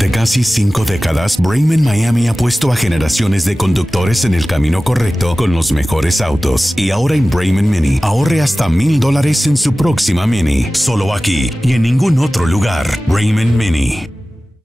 Durante casi cinco décadas, Brayman Miami ha puesto a generaciones de conductores en el camino correcto con los mejores autos. Y ahora en Brayman Mini, ahorre hasta mil dólares en su próxima Mini. Solo aquí y en ningún otro lugar. Brayman Mini.